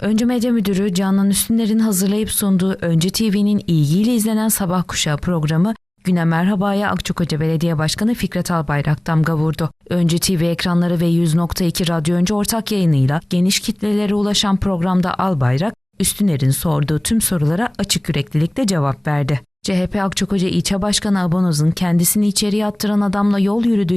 Önce Medya Müdürü Canan Üstünler'in hazırlayıp sunduğu Önce TV'nin ilgiyle izlenen Sabah Kuşağı programı Güne Merhaba'ya Akçakoca Belediye Başkanı Fikret Albayrak damga vurdu. Önce TV ekranları ve 100.2 Radyo Önce ortak yayınıyla geniş kitlelere ulaşan programda Albayrak, Üstüner'in sorduğu tüm sorulara açık yüreklilikle cevap verdi. CHP Akçakoca İlçe Başkanı Abanoz'un kendisini içeriye attıran adamla yol yürüdüğü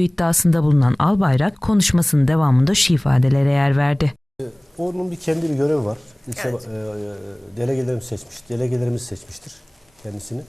iddiasında bulunan Albayrak konuşmasının devamında şu ifadelere yer verdi. Onun bir kendi bir görevi var. İlçe Evet. e, e, delegelerimiz seçmiş. Delegelerimiz seçmiştir kendisini.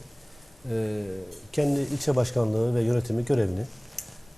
E, kendi ilçe başkanlığı ve yönetimi görevini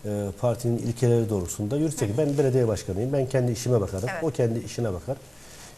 e, partinin ilkeleri doğrultusunda yürütecek. Ben belediye başkanıyım. Ben kendi işime bakarım. Evet. O kendi işine bakar.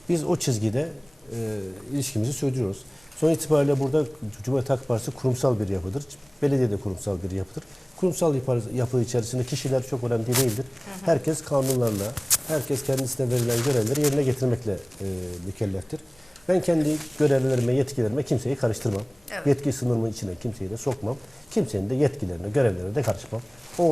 Biz o çizgide e, ilişkimizi sürdürüyoruz. Son itibariyle burada Cumhuriyet Halk Partisi kurumsal bir yapıdır. Belediye de kurumsal bir yapıdır. Kurumsal yapı, yapı içerisinde kişiler çok önemli değildir. Herkes kanunlarla, herkes kendisine verilen görevleri yerine getirmekle e, mükelleftir. Ben kendi görevlerime, yetkilerime kimseyi karıştırmam. Evet. Yetki sınırımın içine kimseyi de sokmam. Kimsenin de yetkilerine, görevlerine de karışmam. O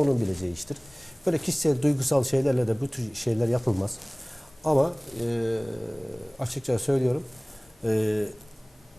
onun bileceği iştir. Böyle kişisel, duygusal şeylerle de bu tür şeyler yapılmaz. Ama e, açıkça söylüyorum, e,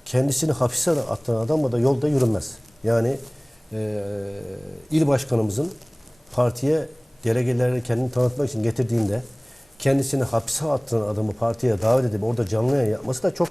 kendisini hapise atan adamla da yolda yürünmez. Yani e, il başkanımızın partiye delegeleri kendini tanıtmak için getirdiğinde kendisini hapse attıran adamı partiye davet edip orada canlı yayın yapması da çok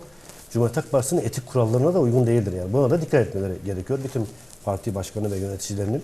Cumhuriyet Halk Partisi'nin etik kurallarına da uygun değildir. Yani buna da dikkat etmeleri gerekiyor. Bütün parti başkanı ve yöneticilerinin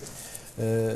e,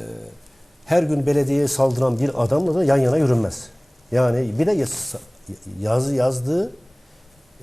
her gün belediyeye saldıran bir adamla da yan yana yürünmez. Yani bir de yaz, yaz, yazdığı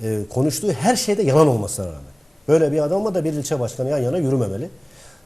e, konuştuğu her şeyde yalan olmasına rağmen. Böyle bir adamla da bir ilçe başkanı yan yana yürümemeli.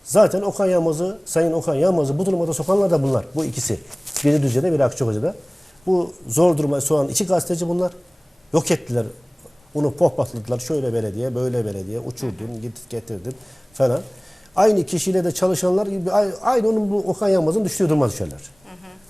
Zaten Okan Yılmaz'ı, Sayın Okan Yılmaz'ı bu duruma da sokanlar da bunlar. Bu ikisi. Biri Düzce'de, biri Akçakoca'da. Bu zor duruma soğan iki gazeteci bunlar. Yok ettiler. Onu pohpatladılar. Şöyle belediye, böyle belediye. Uçurdun, git getirdin falan. Aynı kişiyle de çalışanlar gibi ay- aynı onun bu Okan Yılmaz'ın düştüğü duruma düşerler.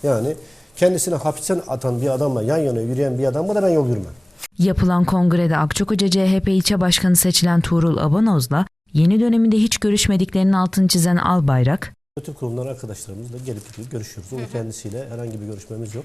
Yani kendisine hapisten atan bir adamla yan yana yürüyen bir adamla da ben yol yürümem. Yapılan kongrede Akçakoca CHP ilçe başkanı seçilen Tuğrul Abanoz'la yeni döneminde hiç görüşmediklerinin altını çizen Albayrak, Yönetim kurumları arkadaşlarımızla gelip gidip görüşüyoruz. Onun kendisiyle herhangi bir görüşmemiz yok.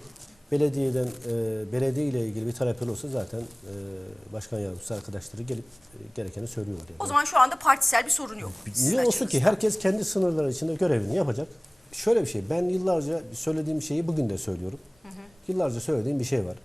Belediyeden, e, belediye ile ilgili bir talep olursa zaten e, başkan yardımcısı arkadaşları gelip e, gerekeni söylüyorlar. Yani. O zaman şu anda partisel bir sorun yok. sizin Niye olsun ki? Herkes kendi sınırları içinde görevini yapacak. Şöyle bir şey, ben yıllarca söylediğim şeyi bugün de söylüyorum. Yıllarca söylediğim bir şey var.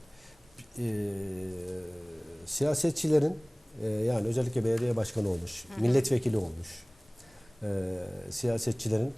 Ee, siyasetçilerin, e, yani özellikle belediye başkanı olmuş, milletvekili olmuş, e, siyasetçilerin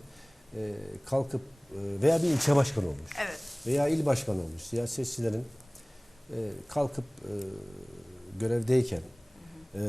e, kalkıp e, veya bir ilçe başkanı olmuş Evet. Veya il başkanı olmuş siyasetçilerin e, kalkıp e, görevdeyken e,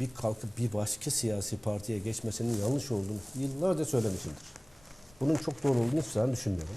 bir kalkıp bir başka siyasi partiye geçmesinin yanlış olduğunu yıllarca söylemişimdir. Bunun çok doğru olduğunu hiçbir zaman düşünmüyorum.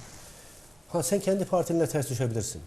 Ha sen kendi partinle ters düşebilirsin.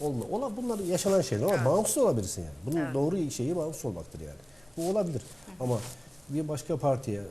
Olma. Ola bunlar yaşanan şeyler ama bağımsız olabilirsin yani. Bunun Evet. doğru şeyi bağımsız olmaktır yani. Bu olabilir. Ama bir başka partiye e,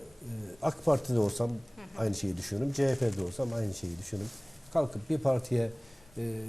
AK Parti'de olsam aynı şeyi düşünürüm. CHP'de olsam aynı şeyi düşünürüm. Kalkıp bir partiye e,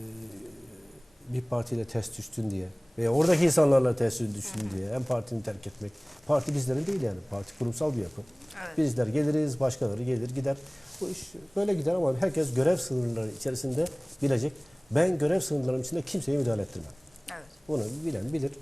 bir partiyle ters düştün diye veya oradaki insanlarla ters düştün diye hem partini terk etmek. Parti bizlerin değil yani. Parti kurumsal bir yapı. Evet. Bizler geliriz, başkaları gelir gider. Bu iş böyle gider ama herkes görev sınırları içerisinde bilecek. Ben görev sınırlarının içinde kimseye müdahale ettirmem. Evet. Bunu bilen bilir.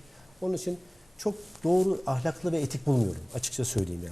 Onun için çok doğru, ahlaklı ve etik bulmuyorum. Açıkça söyleyeyim yani.